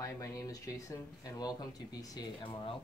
Hi, my name is Jason, and welcome to BCA MRL.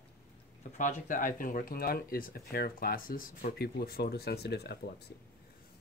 The project that I've been working on is a pair of glasses for people with photosensitive epilepsy.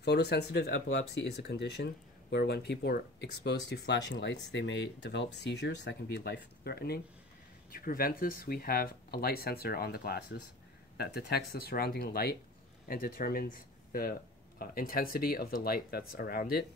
Photosensitive epilepsy is a condition where when people are exposed to flashing lights, they may develop seizures that can be life-threatening. To prevent this, we have a light sensor on the glasses that detects the surrounding light and determines the uh, intensity of the light that's around it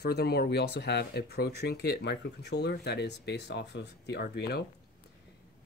Furthermore, we also have a ProTrinket microcontroller that is based off of the Arduino.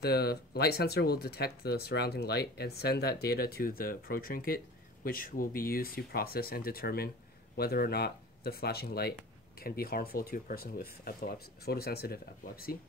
The light sensor will detect the surrounding light and send that data to the ProTrinket, which will be used to process and determine whether or not the flashing light can be harmful to a person with epilepsy, photosensitive epilepsy.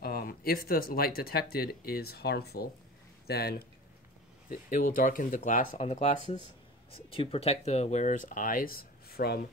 Um, if the light detected is harmful, then it will darken the glass on the glasses to protect the wearer's eyes from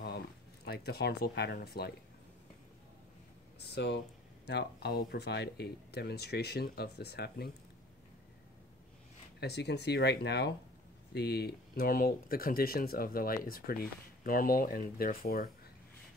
um, like the harmful pattern of light. So now I will provide a demonstration of this happening. As you can see right now, the normal, the conditions of the light is pretty normal and therefore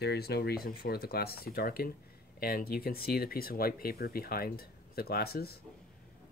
there is no reason for the glasses to darken. And you can see the piece of white paper behind the glasses.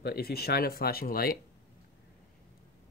But if you shine a flashing light,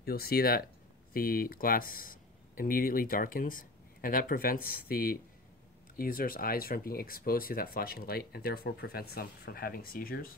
you'll see that the glass immediately darkens and that prevents the user's eyes from being exposed to that flashing light and therefore prevents them from having seizures.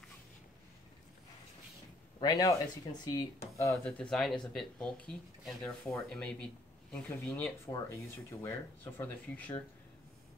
Right now, as you can see, uh, the design is a bit bulky and therefore it may be inconvenient for a user to wear. So for the future,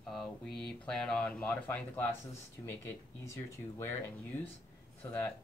uh, we plan on modifying the glasses to make it easier to wear and use so that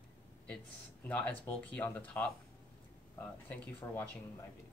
it's not as bulky on the top. Uh, thank you for watching my video.